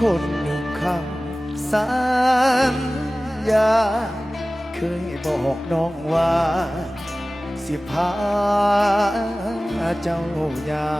คนหนึ่งคำสัญญา เคยบอกน้องว่า สิพาเจ้ายา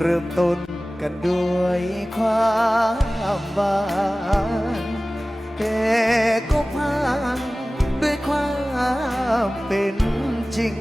เริ่มต้นกันด้วยความหวานแต่ก็พังด้วยความเป็นจริง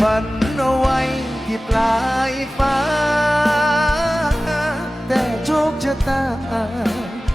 ฝันเอาไว้ ที่ปลายฟ้า แต่โชคชะตา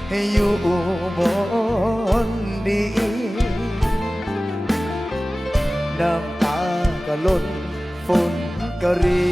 ให้อยู่บนดินน้ำตาก็ล้นฝนก็รี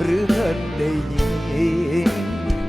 หรือเพิ่นได้ยิน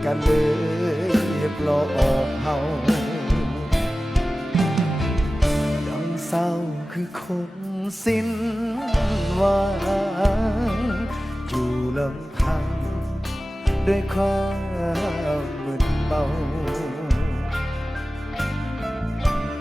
กันเลยปลอบเฮาดังเศร้าคือคนสิ้นหวังำพัง ด้วยความมึนเมา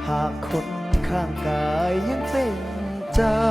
หากคนข้างกายยังเป็นเจ้า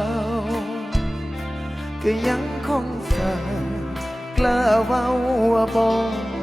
ก็ยังคงสั่งกล้าเว้าว่าบอก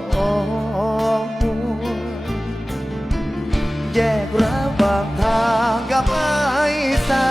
แยกระหว่างทางกับไอ้สา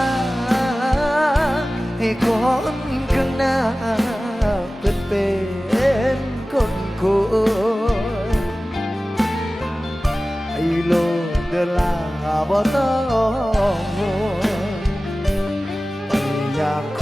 ให้คนข้างหน้า บ่ต้องห่วงไม่อยากค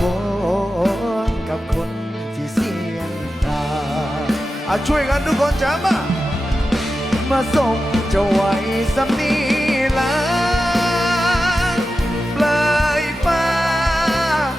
นกับคนที่เสียงตาอะช่วยกันทุกคนจ้ามามาส่งเจ้าไว้สำนีลาปลายฟ้า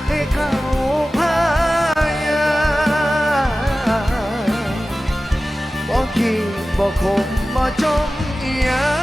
ให้เขาพายามบ่คิดบ่คมบ่จมอียัง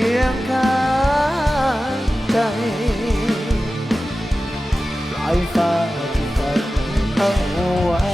คียงข้างใจปลายฟ้าที่ฝันเอาไว้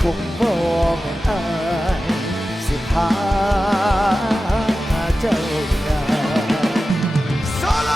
คงบ่แม่นอายสิพาเจ้าดาโซโล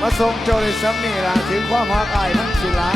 มาส่งเจ้าได้สำนีละถึงความหักอายมันสิหลา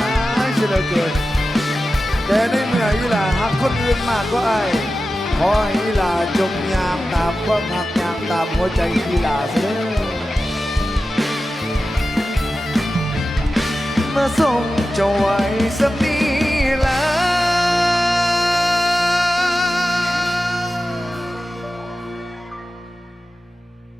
ยสิเหลือเกิน แต่ในเมื่ออีหลาหักคนอื่นมากก็ไอ้ขอให้อีหลาจงยามตามความหักยามตามหัวใจอีหลาเสด้อมาส่งเจ้าไว้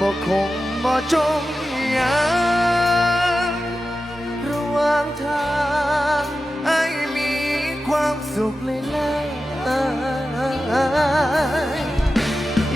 บ่คงบ่จงยังระหว่างทางไอ้มีความสุขเลยล่ะ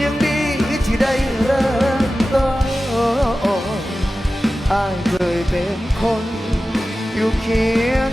ยังดีที่ได้เริ่มต้นไอ้เคยเป็นคน อยู่เคียง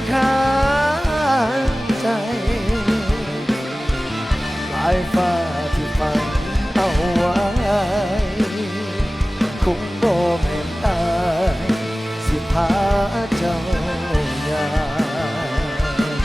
บ่แม่นตายสิพาเจ้ายาม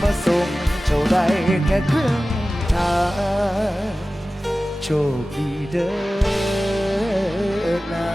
มาส่งเจ้าได้แค่ครึ่งทางโชคดีเด้อนา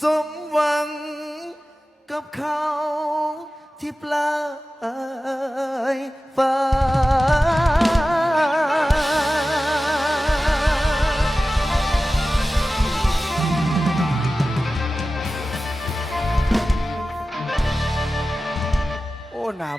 สมหวังกับเขาที่ปลา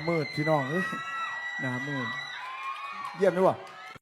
มืดพี่น้องเอ้ยหนามืดเยี่ยมด้วยวะ